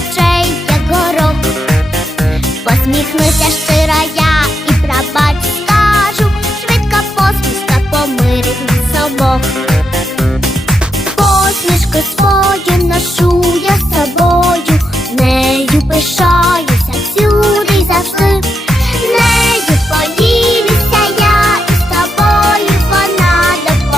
очей, як горох, посміхнуся щира я.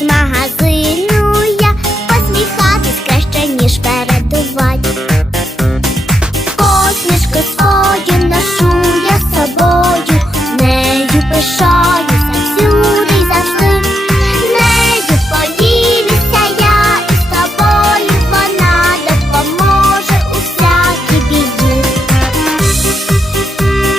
з магазину я посміхатись краще, ніж передувати. Посмішку свою ношу я собою, нею пишаю.